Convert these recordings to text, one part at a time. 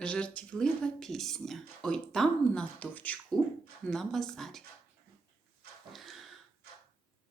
Жартівлива пісня. Ой там на товчку на базарі.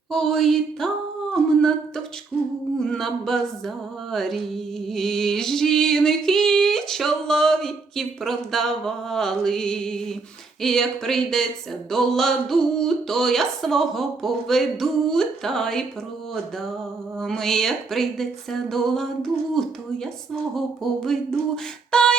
Ой там на товчку на базарі жінки чоловіків продавали. І як прийдеться до ладу, то я свого поведу та й продам. І як прийдеться до ладу, то я свого поведу та.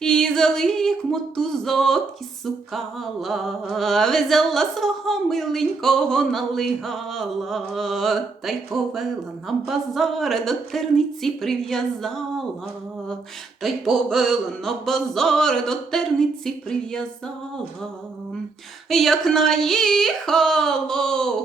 І залик мотузок і сукала, взяла свого миленького налигала, та й повела на базар, до терниці прив'язала, та й повела на базар, до терниці прив'язала. Як наїхало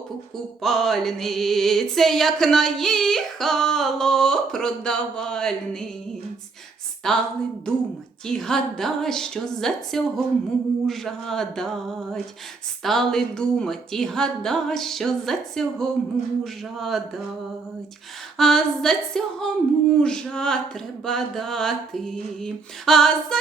покупальниця, як наїхало продавальниць, стали думать і гадать, що за цього мужа дать, стали думать і гадать, що за цього мужа дать, а за цього мужа треба дати, а за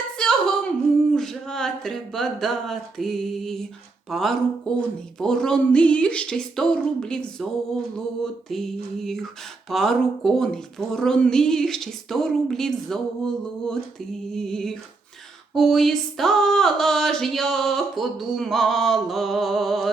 цього мужа треба дати. Пару коней вороних, ще й сто рублів золотих, пару коней вороних, ще й сто рублів золотих. Ой, стала ж я подумала,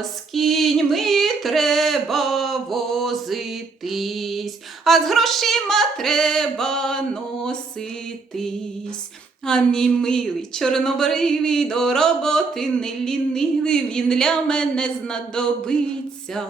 з кіньми треба возитись, а з грошима треба носитись. А мій милий чорнобривий до роботи не лінивий, він для мене знадобиться.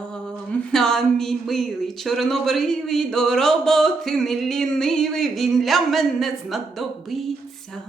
А мій милий чорнобривий до роботи не лінивий, він для мене знадобиться.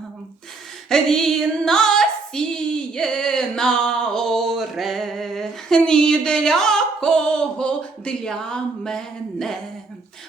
Він насіє на оре, ні для кого для мене.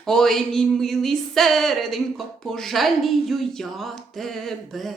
Ой, мій милий середенько, пожалію я тебе.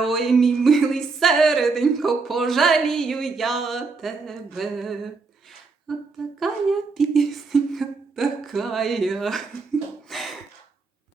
Ой, мій милий середенько, пожалію я тебе. От така я пісенька, така я.